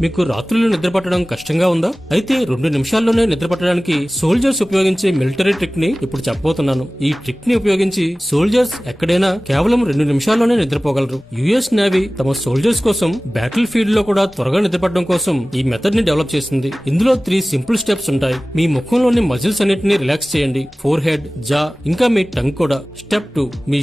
మీకు రాత్రులు నిద్రపట్టడం కష్టంగా ఉందా? అయితే రెండు నిమిషాల్లోనే నిద్రపట్టడానికి సోల్జర్స్ ఉపయోగించే మిలిటరీ ట్రిక్ని ఇప్పుడు చెప్పబోతున్నాను. ఈ ట్రిక్ని ఉపయోగించి సోల్జర్స్ ఎక్కడైనా కేవలం రెండు నిమిషాల్లోనే నిద్రపోగలరు. యుఎస్ నేవీ తమ సోల్జర్స్ కోసం బ్యాటిల్ ఫీల్డ్లో కూడా త్వరగా నిద్రపడడం కోసం ఈ మెథడ్ని డెవలప్ చేసింది. ఇందులో త్రీ సింపుల్ స్టెప్స్ ఉంటాయి. మీ ముఖంలోని మజిల్స్ అన్నిటిని రిలాక్స్ చేయండి. ఫోర్ హెడ్ జా ఇంకా మీ టంగ్ కూడా. స్టెప్ టూ మీ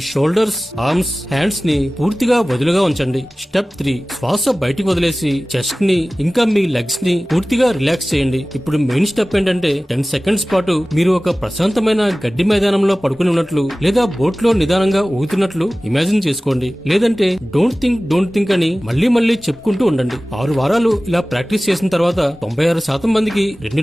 షోల్డర్స్ ఆర్మ్స్ హ్యాండ్స్ని పూర్తిగా వదులుగా ఉంచండి. స్టెప్ త్రీ శ్వాస బయటికి వదిలేసి చెస్ట్ని ఇంకా మీ లెగ్స్ని పూర్తిగా రిలాక్స్ చేయండి. ఇప్పుడు మెయిన్ స్టెప్ ఏంటంటే టెన్ సెకండ్స్ పాటు మీరు ఒక ప్రశాంతమైన గడ్డి మైదానంలో పడుకుని ఉన్నట్లు లేదా బోట్లో నిదానంగా ఊగుతున్నట్లు ఇమాజిన్ చేసుకోండి. లేదంటే డోంట్ థింక్ డోంట్ థింక్ అని మళ్ళీ మళ్ళీ చెప్పుకుంటూ ఉండండి. ఆరు వారాలు ఇలా ప్రాక్టీస్ చేసిన తర్వాత తొంభై ఆరు శాతం మందికి రెండు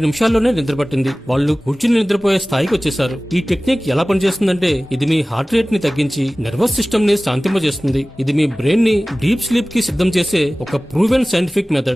నిమిషాల్లోనే నిద్ర పట్టింది వాళ్ళు కూర్చుని నిద్రపోయే స్థాయికి వచ్చేసారు ఈ టెక్నిక్ ఎలా పనిచేస్తుందంటే ఇది మీ హార్ట్ రేట్ని తగ్గించి నర్వస్ సిస్టమ్ని శాంతింపజేస్తుంది. ఇది మీ బ్రెయిన్ని డీప్ స్లీప్కి సిద్ధం చేసే ఒక ప్రూవెన్ సైంటిఫిక్ మెథడ్.